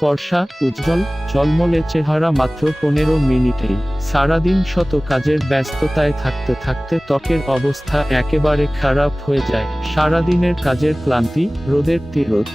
ফর্সা, উজ্জ্বল, ঝলমলে চেহারা মাত্র পনেরো মিনিটেই সারাদিন শত কাজের ব্যস্ততায় থাকতে থাকতে ত্বকের অবস্থা একেবারে খারাপ হয়ে যায়। সারাদিনের কাজের ক্লান্তি, রোদের তীরত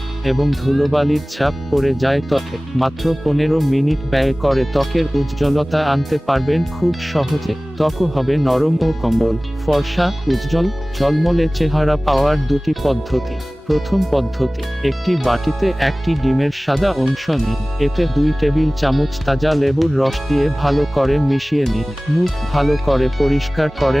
এবং ধুলোবালির ছাপ পড়ে যায় ত্বকে। মাত্র পনেরো মিনিট ব্যয় করে ত্বকের উজ্জ্বলতা আনতে পারবেন খুব সহজে। ত্বকও হবে নরম ও কম্বল ফর্সা, উজ্জ্বল, ঝলমলে চেহারা পাওয়ার দুটি পদ্ধতি। প্রথম পদ্ধতি, একটি বাটিতে একটি ডিমের সাদা অংশ নিন, এতে দুই টেবিল চামচ তাজা লেবুর রস দিয়ে ভালো করে মিশিয়ে নিন, মুখ ভালো করে পরিষ্কার করে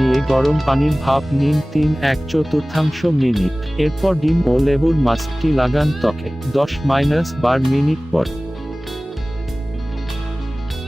নিয়ে গরম পানির ভাপ নিন তিন এক চতুর্থাংশ মিনিট। এরপর ডিম ও লেবুর মাস্কটি লাগান ত্বকে, দশ মাইনাস বার মিনিট পর।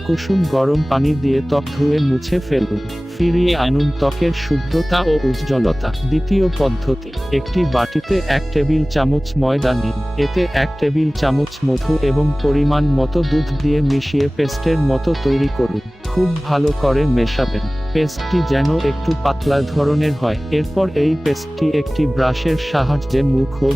কুসুম গরম পানি দিয়ে ত্বক ধুয়ে মুছে ফেলুন। ফিরিয়ে আনুন ত্বকের শুদ্ধতা ও উজ্জ্বলতা। দ্বিতীয় পদ্ধতি, একটি বাটিতে এক টেবিল চামচ ময়দা নিন। এতে এক টেবিল চামচ মধু এবং পরিমাণ মতো দুধ দিয়ে মিশিয়ে পেস্টের মতো তৈরি করুন। খুব ভালো করে মেশাবেন। পেস্টটি যেন একটু পাতলা ধরনের হয়। এরপর এই পেস্টটি একটি ব্রাশের সাহায্যে মুখ ও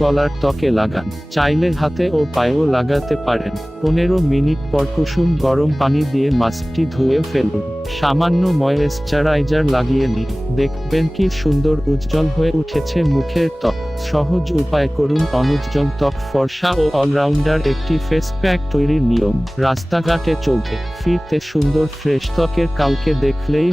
গলার ত্বকে লাগান। চাইলে হাতে ও পায়েও লাগাতে পারেন। পনেরো মিনিট পর কুসুম গরম পানি দিয়ে মাস্কটি ধুয়ে ফেলুন। সামান্য ময়েশ্চারাইজার লাগিয়ে নিন। দেখবেন কি সুন্দর উজ্জ্বল হয়ে উঠেছে মুখের ত্বক। সহজ উপায় করুন অনুজ্জ্বল ত্বক, ফর্সা ও অলরাউন্ডার একটি ফেস প্যাক তৈরির নিয়ম। রাস্তাঘাটে চলতে, ফিরতে সুন্দর ফ্রেশ ত্বকের কাউকে দেখলেই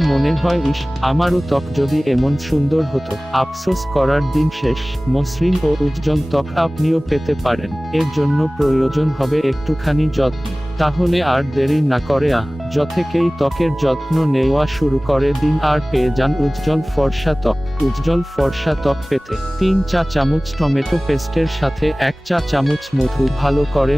মনে হয়, ইস, আমারও ত্বক যদি এমন সুন্দর হতো। আফসোস করার দিন শেষ। মসৃণ ও উজ্জ্বল ত্বক আপনিও পেতে পারেন। এর জন্য প্রয়োজন হবে একটুখানি যত্ন। তাহলে আর দেরি না করে আ যথেকেই ত্বকের যত্ন নেওয়া শুরু করে দিন আর পেয়ে যান উজ্জ্বল ফর্সা ত্বক। উজ্জ্বল ফর্সা ত্বক পেতে তিন চা চামচ টমেটো পেস্টের সাথে এক চা চামচ মধু ভালো করে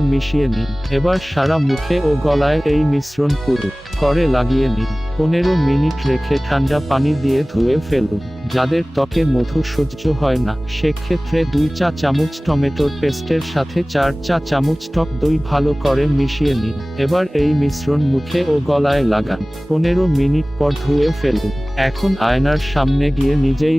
মিশিয়ে নিন। এবার সারা মুখে ও গলায় এই মিশ্রণ পুরো করে লাগিয়ে নিন। পনেরো মিনিট রেখে ঠান্ডা পানি দিয়ে ধুয়ে ফেলুন। যাদের ত্বকে মধু সহ্য হয় না, সেক্ষেত্রে দুই চা চামচ টমেটোর পেস্টের সাথে চার চা চামচ টক দই ভালো করে মিশিয়ে নিন। এবার এই মিশ্রণ মুখে ও গলায় লাগান। পনেরো মিনিট পর ধুয়ে ফেলুন। এখন আয়নার সামনে গিয়ে নিজেই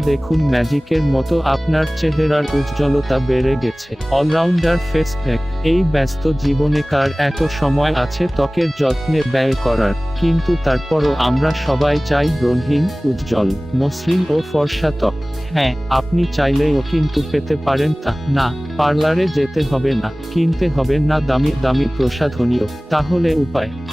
দেখুন ম্যাজিকের মতো আপনার চেহারার উজ্জ্বলতা বেড়ে গেছে। All rounder face pack. এই ব্যস্ত জীবনে কার এত সময় আছে ত্বকের যত্নে ব্যয় করার? কিন্তু তারপরও আমরা সবাই চাই রঙহীন উজ্জ্বল, মসৃণ ও ফর্সা ত্বক হ্যাঁ আপনি চাইলেও কিন্তু পেতে পারেন তা। না, পার্লারে যেতে হবে না, কিনতে হবে না দামি দামি প্রসাধনীয়। তাহলে উপায়,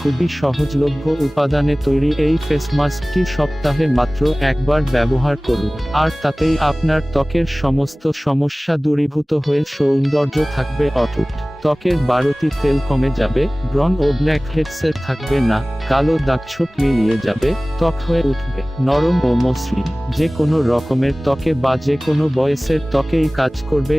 খুবই সহজলভ্য উপাদানে তৈরি এই ফেস মাস্কটি সপ্তাহে মাত্র একবার ব্যবহার করুন। আর তাতেই আপনার ত্বকের সমস্ত সমস্যা দূরীভূত হয়ে সৌন্দর্য থাকবে অটুট। ত্বকের বারোটি তেল কমে যাবে ব্রন ও ব্ল্যাক হেডসের থাকবে না, কালো দাগ দাগছোপ মিলিয়ে যাবে, ত্বক হয়ে উঠবে, নরম ও মসৃণ যে কোনো রকমের ত্বকে বা যে কোনো বয়সের ত্বকেই কাজ করবে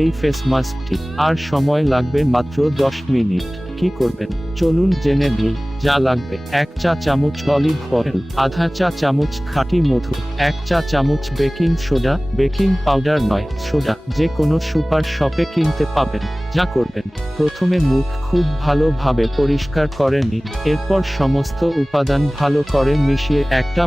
এই ফেস মাস্কটি আর সময় লাগবে মাত্র দশ মিনিট। কি করবেন? চলুন জেনে নিই, যা লাগবে। এক চা চামচ অলিভ অয়েল, আধা চা চামচ খাঁটি মধু, এক চা চামচ বেকিং সোডা। বেকিং পাউডার নয়, সোডা যে কোনো সুপার শপে কিনতে পাবেন। যা করবেন, প্রথমে মুখ খুব ভালোভাবে পরিষ্কার করে নিন, এরপর সমস্ত উপাদান ভালো করে মিশিয়ে একটা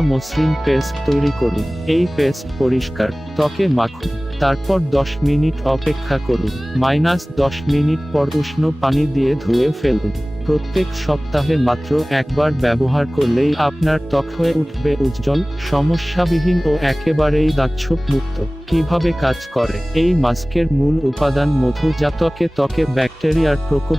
মসৃণ পেস্ট তৈরি করুন। এই পেস্ট পরিষ্কার, ত্বকে মাখুন। তারপর দশ মিনিট অপেক্ষা করুন। মাইনাস দশ মিনিট পর উষ্ণ পানি দিয়ে ধুয়ে ফেলুন। প্রত্যেক সপ্তাহে মাত্র একবার ব্যবহার করলেই আপনার ত্বক হয়ে উঠবে উজ্জ্বল, সমস্যাবিহীন ও একেবারেই দাগছোপ মুক্ত। কীভাবে কাজ করে? এই মাস্কের মূল উপাদান মধু যা ত্বকে ত্বকে ব্যাকটেরিয়ার প্রকোপ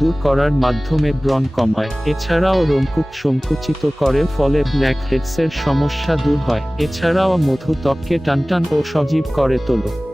দূর করার মাধ্যমে ব্রণ কমায়। এছাড়াও রঙ্কুক সংকুচিত করে ফলে ব্ল্যাক হেডসের সমস্যা দূর হয়। এছাড়াও মধু ত্বককে টানটান ও সজীব করে তোলো।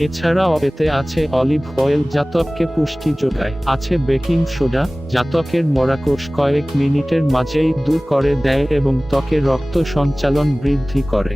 এছাড়াও এতে আছে অলিভ অয়েল জাতককে পুষ্টি যোগায়, আছে বেকিং সোডা, জাতকের মরাকোষ কয়েক মিনিটের মাঝেই দূর করে দেয় এবং ত্বকে রক্ত সঞ্চালন বৃদ্ধি করে।